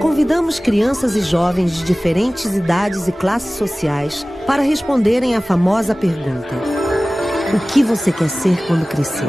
Convidamos crianças e jovens de diferentes idades e classes sociais para responderem à famosa pergunta: O que você quer ser quando crescer?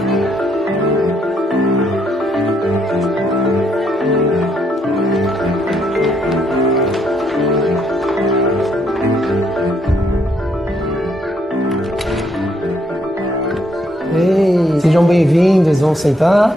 Ei, sejam bem-vindos, vamos sentar.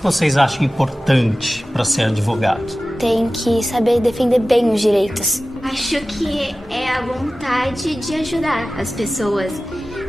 O que vocês acham importante para ser advogado? Tem que saber defender bem os direitos. Acho que é a vontade de ajudar as pessoas,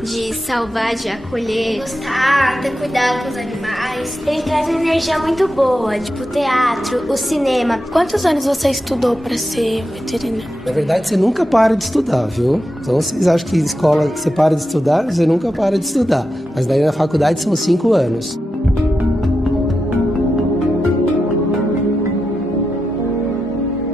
de salvar, de acolher. Gostar, ter cuidado com os animais. Ele traz uma energia muito boa, tipo o teatro, o cinema. Quantos anos você estudou para ser veterinário? Na verdade, você nunca para de estudar, viu? Então, vocês acham que escola você para de estudar? Você nunca para de estudar. Mas daí na faculdade são cinco anos.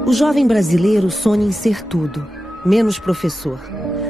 O jovem brasileiro sonha em ser tudo, menos professor.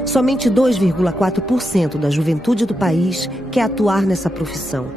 Somente 2,4% da juventude do país quer atuar nessa profissão.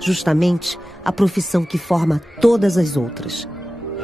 Justamente a profissão que forma todas as outras.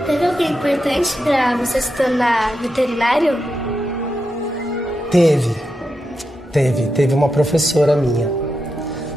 Teve alguém importante para você se tornar veterinário? Teve. Teve. Teve uma professora minha.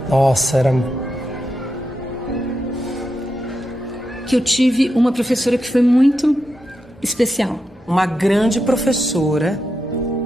Nossa, era. Que eu tive uma professora que foi muito especial. Uma grande professora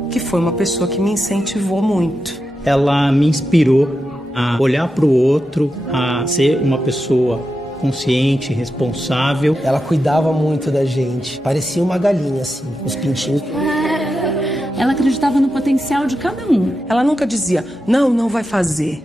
que foi uma pessoa que me incentivou muito. Ela me inspirou a olhar para o outro, a ser uma pessoa consciente, responsável. Ela cuidava muito da gente. Parecia uma galinha, assim, com os pintinhos. Ela acreditava no potencial de cada um. Ela nunca dizia, não, não vai fazer.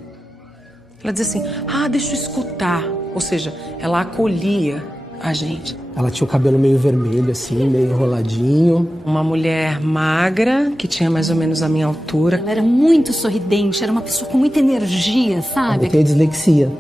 Ela dizia assim, ah, deixa eu escutar. Ou seja, ela acolhia a gente. Ela tinha o cabelo meio vermelho, assim, meio enroladinho. Uma mulher magra, que tinha mais ou menos a minha altura. Ela era muito sorridente, era uma pessoa com muita energia, sabe? Eu tenho dislexia.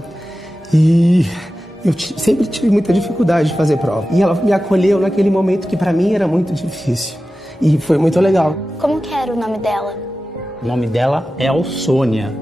E eu sempre tive muita dificuldade de fazer prova. E ela me acolheu naquele momento que para mim era muito difícil. E foi muito legal. Como que era o nome dela? O nome dela é Alsônia.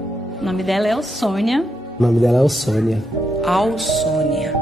O nome dela é Alsônia. O nome dela é Alsônia. Alsônia.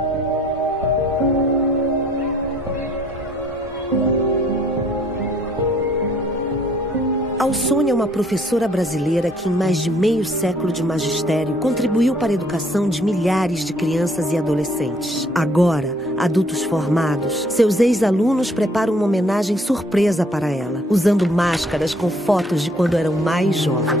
Alsônia é uma professora brasileira que, em mais de meio século de magistério, contribuiu para a educação de milhares de crianças e adolescentes. Agora, adultos formados, seus ex-alunos preparam uma homenagem surpresa para ela, usando máscaras com fotos de quando eram mais jovens.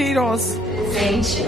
Queiroz. Gente,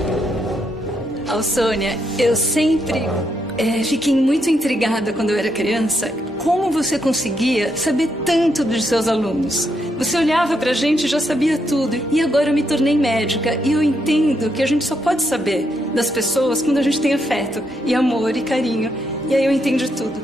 Alsônia, eu sempre é, fiquei muito intrigada quando eu era criança. Como você conseguia saber tanto dos seus alunos? Você olhava pra gente e já sabia tudo. E agora eu me tornei médica e eu entendo que a gente só pode saber das pessoas quando a gente tem afeto e amor e carinho. E aí eu entendi tudo.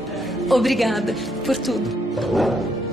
Obrigada por tudo.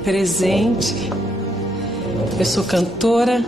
Presente. Eu sou cantora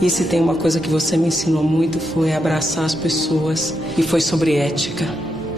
e se tem uma coisa que você me ensinou muito foi abraçar as pessoas e foi sobre ética.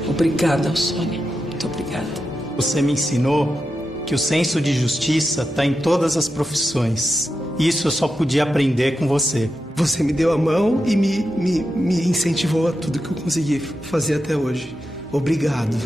Obrigada, Sônia. Muito obrigada. Você me ensinou que o senso de justiça está em todas as profissões. Isso eu só podia aprender com você. Você me deu a mão e me, me, me incentivou a tudo que eu consegui fazer até hoje. Obrigado.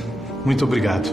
Muito obrigado.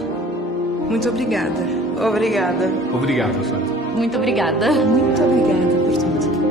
Muito obrigada. Obrigada. Obrigado, Fábio. Muito obrigada. Muito obrigada por tudo.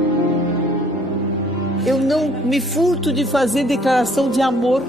Eu não me furto de fazer declaração de amor.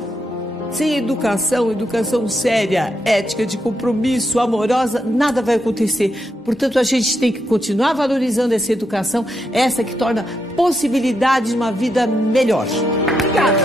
Sem educação, educação séria, ética, de compromisso, amorosa, nada vai acontecer. Portanto, a gente tem que continuar valorizando essa educação, essa que torna possibilidade de uma vida melhor. Obrigada.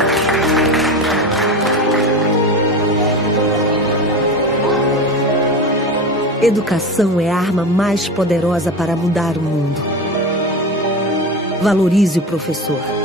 Educação é a arma mais poderosa para mudar o mundo. Valorize o professor.